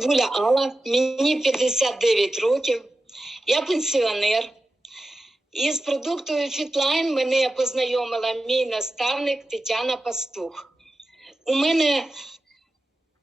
Цибуля Алла, мені 59 років, я пенсіонер. І з продуктою Фітлайн мене познайомила мій наставник Тетяна Пастух. У мене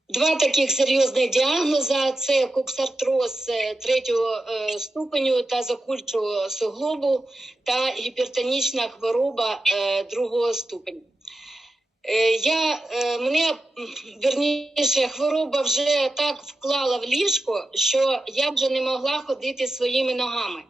два таких серйозних діагноза: це коксартроз е, третього е, ступеню та закульчого суглобу та гіпертонічна хвороба е, другого ступеню. Е, Я е, мене м, вірніше хвороба вже так вклала в ліжко, що я вже не могла ходити своїми ногами.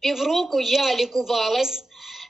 Півроку я лікувалась,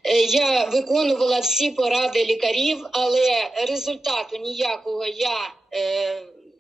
е, я виконувала всі поради лікарів, але результату ніякого я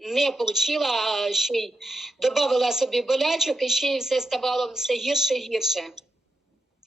не отримала, ще й додавала собі болячок, і ще й все ставало все гірше і гірше.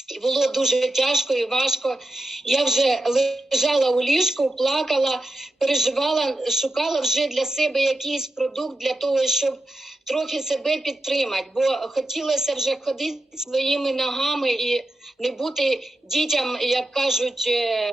І було дуже тяжко і важко. Я вже лежала у ліжку, плакала, переживала, шукала вже для себе якийсь продукт для того, щоб трохи себе підтримати. Бо хотілося вже ходити своїми ногами і не бути дітям, як кажуть, е,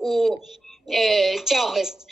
у е, тягость.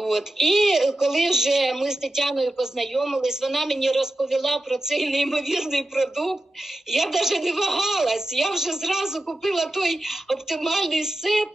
От і коли вже ми з Тетяною познайомились, вона мені розповіла про цей неймовірний продукт. Я навіть не вагалась. Я вже зразу купила той оптимальний сет,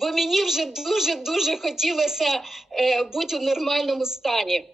бо мені вже дуже дуже хотілося е, бути у нормальному стані.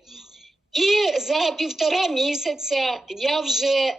І за півтора місяця я вже е,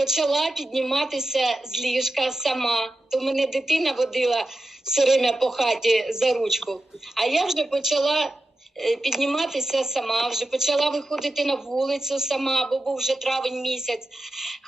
почала підніматися з ліжка сама. То мене дитина водила все время по хаті за ручку. А я вже почала е, підніматися сама, вже почала виходити на вулицю сама, бо був вже травень місяць.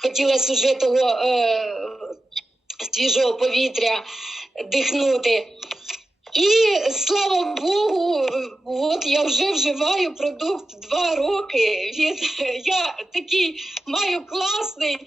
Хотілося вже того е, свіжого повітря дихнути. І слава Богу, от я вже вживаю продукт два роки. Від я такий маю класний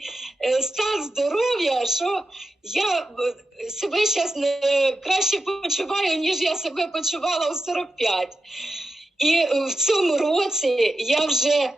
е, стан здоров'я, що я е, себе зараз краще почуваю, ніж я себе почувала у 45. І в цьому році я вже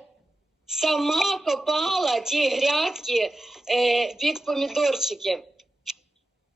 сама копала ті грядки е, під помідорчики.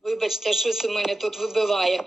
Вибачте, щось у мене тут вибиває.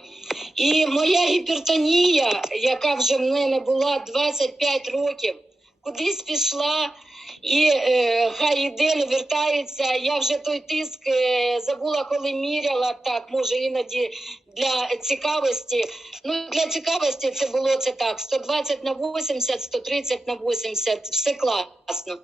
І моя гіпертонія, яка вже в мене була 25 років, кудись пішла, і е, хай іде, не вертається. Я вже той тиск е, забула, коли міряла так, може іноді для цікавості. Ну, для цікавості це було це так: 120 на 80, 130 на 80, все класно.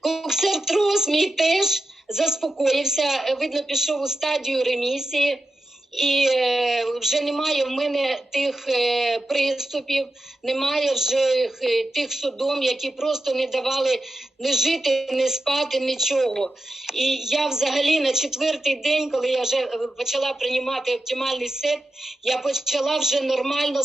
Коксартроз мій теж заспокоївся, видно, пішов у стадію ремісії. І е, вже немає в мене тих е, приступів, немає вже е, тих судом, які просто не давали не жити, не спати, нічого. І я взагалі на четвертий день, коли я вже е, почала приймати оптимальний сет, я почала вже нормально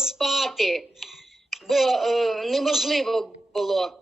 спати, бо е, неможливо було.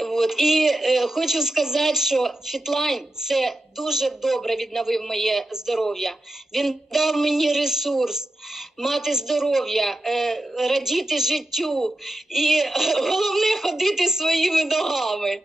От. І е, хочу сказати, що Фітлайн це дуже добре відновив моє здоров'я. Він дав мені ресурс, мати здоров'я, е, радіти життю і е, головне ходити своїми ногами.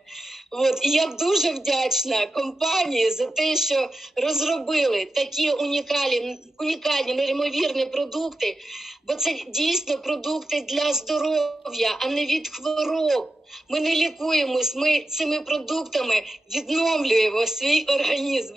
От. І я дуже вдячна компанії за те, що розробили такі унікальні, унікальні, неймовірні продукти, бо це дійсно продукти для здоров'я, а не від хвороб. Ми не лікуємось, ми цими продуктами відновлюємо свій організм.